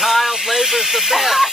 Child labor's the best.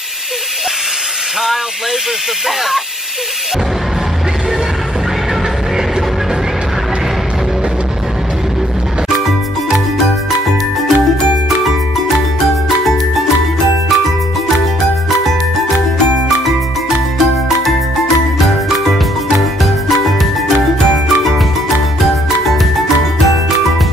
Child labor's the best.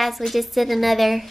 Guys, we just did another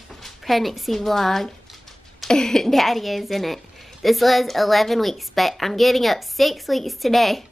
pregnancy vlog. Daddy is in it. This was 11 weeks, but I'm getting up six weeks today.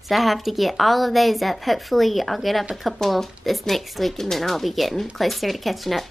So I have to get all of those up. Hopefully I'll get up a couple this next week and then I'll be getting closer to catching up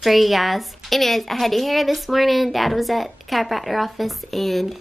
for you guys. Anyways, I had to hair this morning. Dad was at the chiropractor office and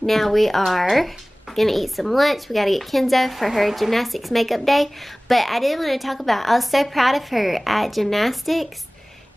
now we are gonna eat some lunch. We gotta get Kinzo for her gymnastics makeup day. But I did want to talk about, I was so proud of her at gymnastics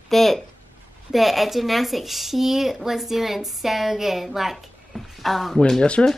that that at gymnastics she was doing so good. Like, um, When yesterday?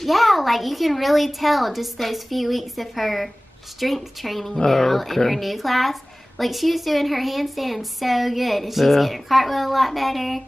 yeah, like you can really tell just those few weeks of her strength training now Oh, in her new class. Like she was doing her handstands so good, and she's Yeah. getting her cartwheel a lot better.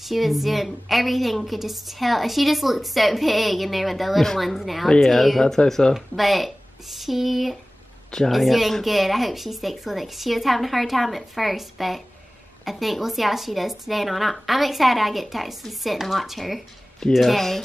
She was Mm-hmm. doing everything. You could just tell. She just looked so big in there with the little ones now yeah, too. I'd say so. But she is doing good. I hope she sticks with it. 'cause She was having a hard time at first, but I think we'll see how she does today and on. I- I'm excited I get to actually sit and watch her Yes. today.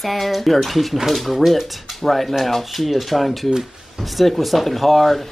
So We are teaching her grit right now. She is trying to stick with something hard,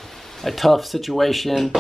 a tough situation,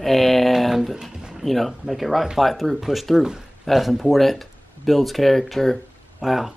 and you know, make it right, fight through, push through. That's important. Builds character. Wow.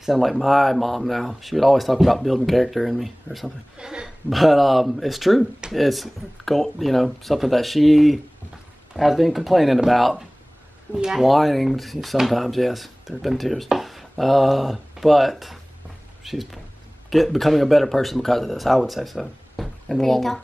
Sound like my mom now. She would always talk about building character in me or something. But um, it's true. It's go, you know, something that she has been complaining about yeah, whining sometimes yes there's been tears uh, but she's get becoming a better person because of this i would say so in the There you long run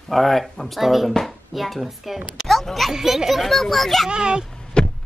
all right i'm starving Yeah, to- let's go.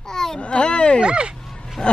Hey. hey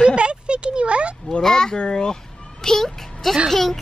We both picking you up? what Uh, up girl Pink. Just pink.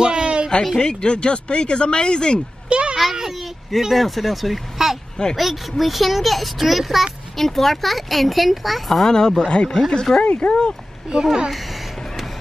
what? Yay. hey pink ju- just pink is amazing Yeah. get down sit down sweetie Hey. Hey. We, we can get three plus and four plus and ten plus. i know but hey pink is great girl Yeah.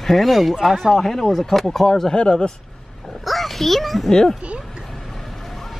hannah i saw hannah was a couple cars ahead of us Oh, Hannah. yeah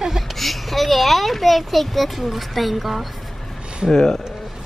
Okay, I better take this little thing off. yeah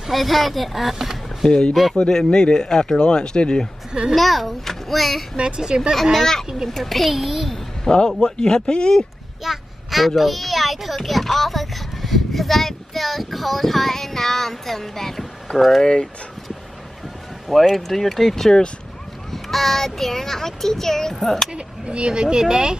I tied it up. yeah you definitely didn't need it after lunch did you No. When Matches your book I'm bag. not Pink and purple. PE. oh what you had E? pe Yeah. Good At. PE, I took it off because I felt cold, hot, and now I'm feeling better. Great. Wave to your teachers. Uh, they're not my teachers. Did you have a good day?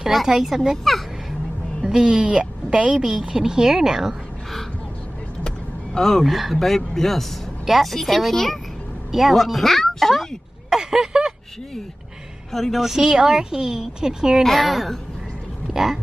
Can I tell you something? The baby can hear now. Oh, the babe. Yes. Yep. She so can when hear? You, yeah. What? When you, Who? She. She. How do you know it's a she or he can hear now. Oh. Yeah.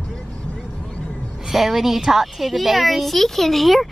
So when you talk to the He or baby, she can hear.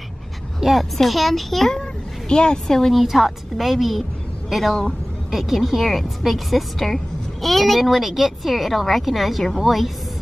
yeah. So Can hear. yeah. So when you talk to the baby, it'll it can hear its big sister, and And, it, then when it gets here, it'll recognize your voice.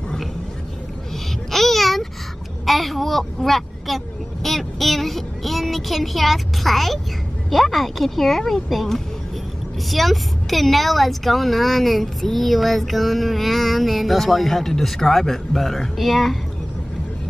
And it will reckon and, and, and can hear us play. Yeah, it can hear everything. She wants to know what's going on and see what's going around. And That's why you have to describe it better. Yeah.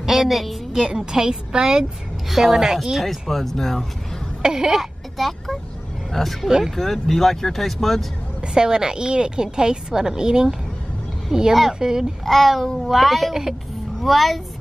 And it's getting taste buds. So when oh, it I eat, taste buds now. Is that good? That's pretty good. Do you like your taste buds? so when I eat, it can taste what I'm eating. Yummy Oh. food. Oh, why was?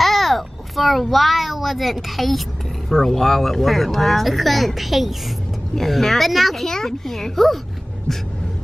Oh, for a while wasn't tasting. For a while, it wasn't while. It tasty. couldn't taste. Yeah. Now But it now can? and hear. Ooh.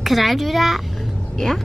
Could I do that? Yeah.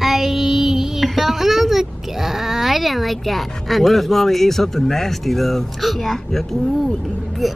I but when I was a, uh, I didn't like that. Um, What if mommy eats something nasty though? Yeah. Yucky. Ooh, th-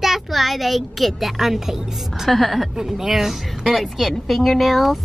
that why they get the untaste. and they're and it's getting fingernails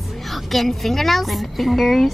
getting fingernails. and fingers.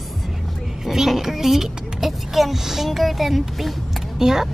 Fingers. Feet. It's getting fingered and feet. Yep.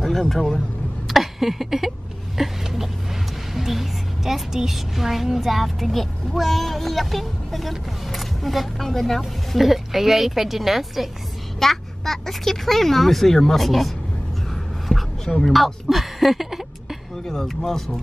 Are you having trouble there? These, just these strings I have to get way up here. I'm good. I'm good. Now. Are you ready for gymnastics? Yeah, but let's keep playing, Mom. Let me see your muscles. Show me your muscles. Oh. muscles. Look at those muscles.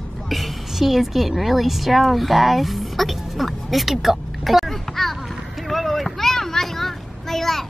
she is getting really strong, guys. Okay, come on. Let's keep going. Come on. Oh, Hey, wait, wait, wait. my arm, my arm, my leg.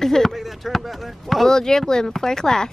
Did you make that turn back there? A little dribbling before class.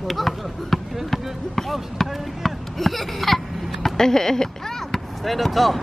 Go, go, go. Good, good. Oh, she's turning again. Stand up tall.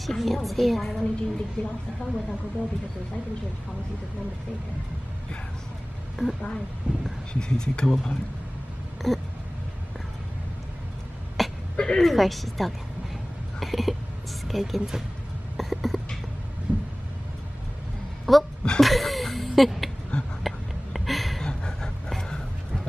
she can't see it. I wanted you to get off the phone with Uncle Bill because those life insurance policies are going to stay there. She, said, come up higher. Of course, she's talking. Just go against it. Whoop. At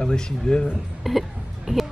least she did it.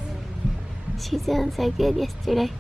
She's doing so good yesterday.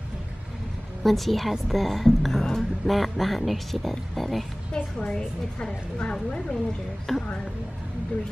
When she has the um, mat behind her, she does better. Hey, Corey, it's had a wow, we're managers on doing.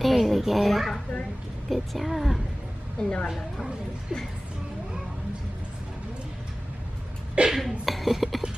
There we go. Talk? Good job. And no, I'm not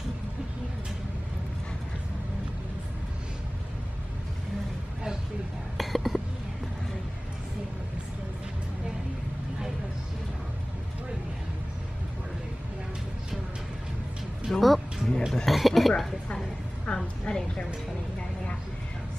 talking. Whoop. He had to help. Brooke, it's had um, I didn't care which one you got, yeah.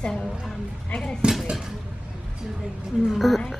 So, um, I gotta separate. Mine,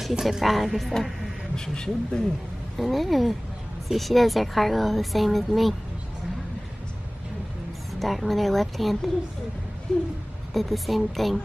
She's so proud of herself. She should be. I know. See, she does her cartwheel the same as me. Starting with her left hand. Did the same thing.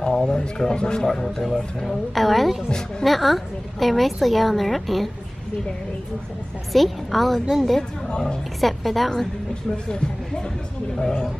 All those girls are starting with their left hand. Oh, are they? Nuh-uh. They mostly go on their right hand. be there at eight instead of seven, See? All of them did. Uh, Except for that one. which most of the time it's you know, uh,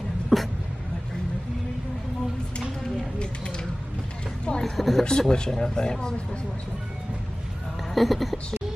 Whoop. they're switching, I think.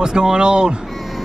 What's going on?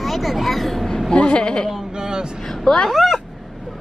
I don't know. What's going on, guys? What?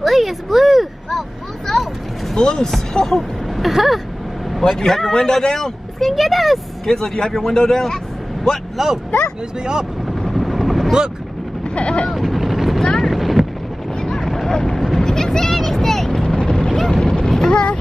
Look, it's blue. Well, who's old? Blue so. Wait, do you have your window down? It's gonna get us. Kinsley, do you have your window down? Yes. What? No. No. It needs to be up. Look. Oh, dark. I can't see anything. I can't, Uh,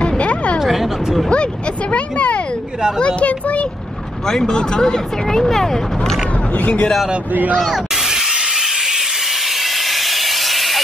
I can't see I Put your hand up to it. Look, it's a rainbow. Get out of Look, the- Kinsley. Rainbow Look, time. it's a rainbow. You can get out of the. Uh, Are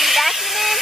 you vacuuming?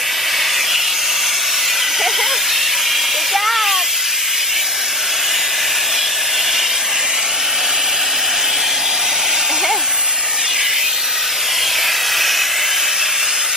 Good job.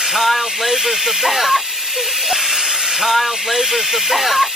Child labor's the best. Child labor's the best.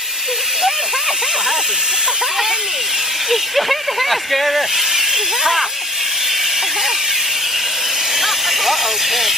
What happened? You scared her. I scared her. Ha! Uh-oh, Ken.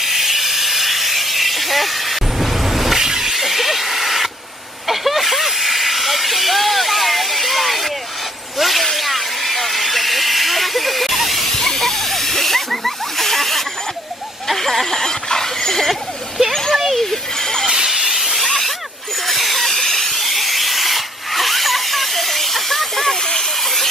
Kinsley.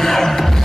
down.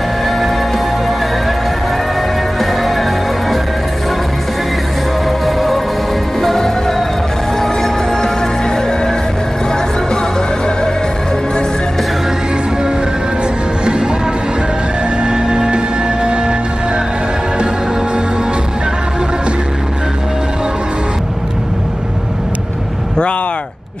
Rawr.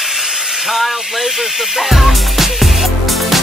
Child labor's the best.